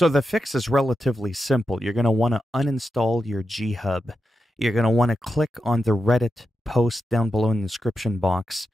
So the fix is relatively simple. You're going to want to uninstall your G Hub. You're going to want to click on the Reddit post down below in the description box.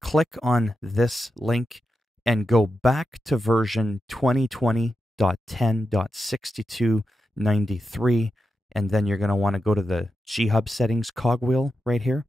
Click on this link and go back to version 2020.10.6293. And then you're going to want to go to the G Hub settings cogwheel right here.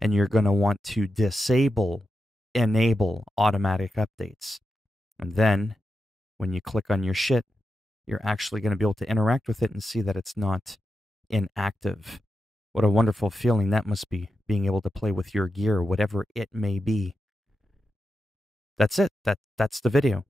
And you're going to want to disable enable automatic updates. And then when you click on your shit, you're actually going to be able to interact with it and see that it's not inactive. What a wonderful feeling that must be, being able to play with your gear, whatever it may be. That's it. That that's the video.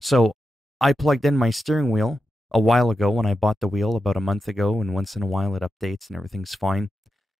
So I plugged in my steering wheel a while ago when I bought the wheel about a month ago, and once in a while it updates and everything's fine.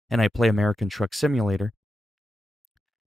And I play American Truck Simulator.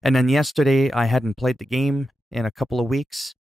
And then yesterday I hadn't played the game in a couple of weeks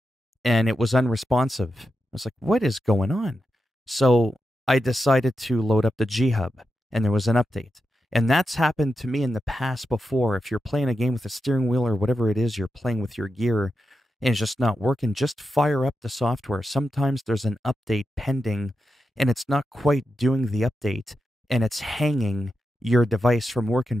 and it was unresponsive. Was like, what is going on? So I decided to load up the G Hub and there was an update. And that's happened to me in the past before. If you're playing a game with a steering wheel or whatever it is you're playing with your gear and it's just not working, just fire up the software. Sometimes there's an update pending and it's not quite doing the update and it's hanging your device from working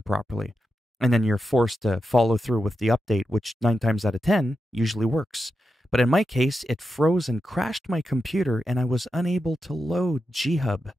properly. And then you're forced to follow through with the update, which nine times out of 10 usually works. But in my case, it froze and crashed my computer and I was unable to load G Hub.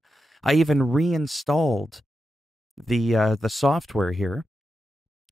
I even reinstalled the uh, the software here.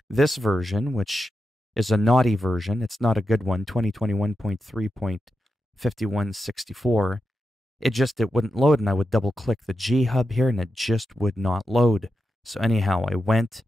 This version, which is a naughty version, it's not a good one, 2021.3.5164. It just it wouldn't load and I would double click the G Hub here and it just would not load. So anyhow, I went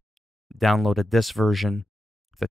downloaded this version, the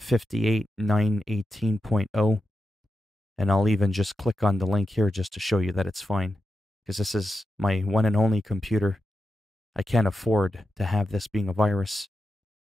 2020.6.58918.0 and I'll even just click on the link here just to show you that it's fine because this is my one and only computer. I can't afford to have this being a virus.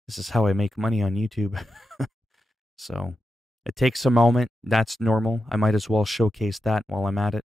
This is how I make money on YouTube. so it takes a moment. That's normal. I might as well showcase that while I'm at it.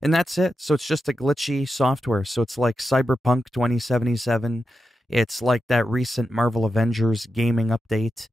And that's it. So it's just a glitchy software. So it's like Cyberpunk 2077. It's like that recent Marvel Avengers gaming update.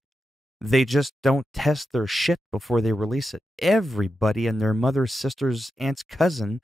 They just don't test their shit before they release it. Everybody and their mother's sister's aunt's cousin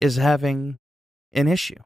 is having an issue.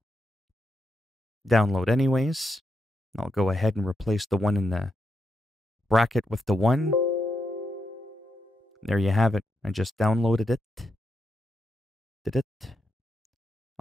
Download anyways. I'll go ahead and replace the one in the bracket with the one. There you have it. I just downloaded it. Did it?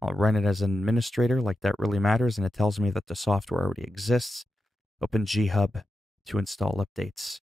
I'll run it as an administrator, like that really matters, and it tells me that the software already exists. Open G Hub to install updates.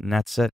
And that's it.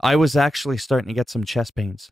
I was actually starting to get some chest pains.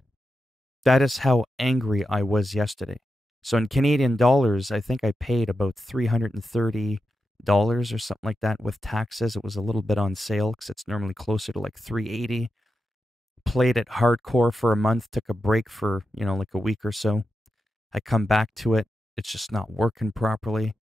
That is how angry I was yesterday. So in Canadian dollars, I think I paid about $330 or something like that with taxes. It was a little bit on sale because it's normally closer to like 380 Played it hardcore for a month, took a break for, you know, like a week or so. I come back to it. It's just not working properly.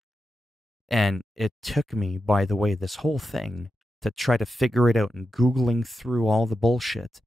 And it took me, by the way, this whole thing to try to figure it out and Googling through all the bullshit.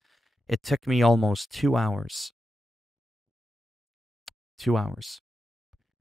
It took me almost two hours. Two hours.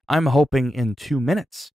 I'm hoping in two minutes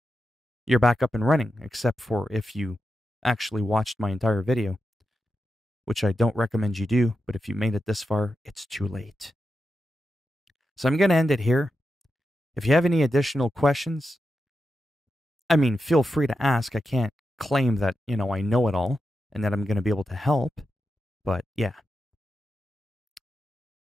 you're back up and running, except for if you actually watched my entire video, which I don't recommend you do, but if you made it this far, it's too late. So I'm going to end it here. If you have any additional questions, I mean, feel free to ask. I can't claim that, you know, I know it all and that I'm going to be able to help. But yeah.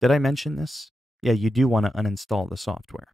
Did I mention this? Yeah, you do want to uninstall the software.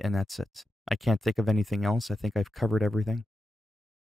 And that's it. I can't think of anything else. I think I've covered everything.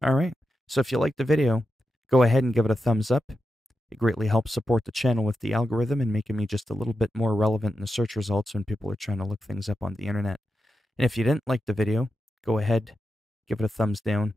All right. So if you liked the video, go ahead and give it a thumbs up. It greatly helps support the channel with the algorithm and making me just a little bit more relevant in the search results when people are trying to look things up on the internet. And if you didn't like the video, go ahead, give it a thumbs down.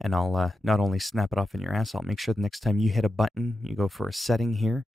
And I'll uh, not only snap it off in your ass, I'll make sure the next time you hit a button, you go for a setting here,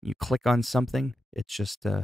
you click on something, it just, uh,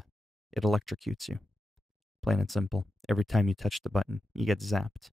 it electrocutes you. Plain and simple. Every time you touch the button, you get zapped.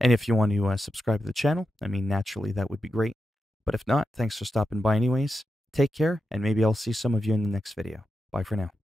And if you want to uh, subscribe to the channel, I mean, naturally, that would be great. But if not, thanks for stopping by anyways. Take care, and maybe I'll see some of you in the next video. Bye for now.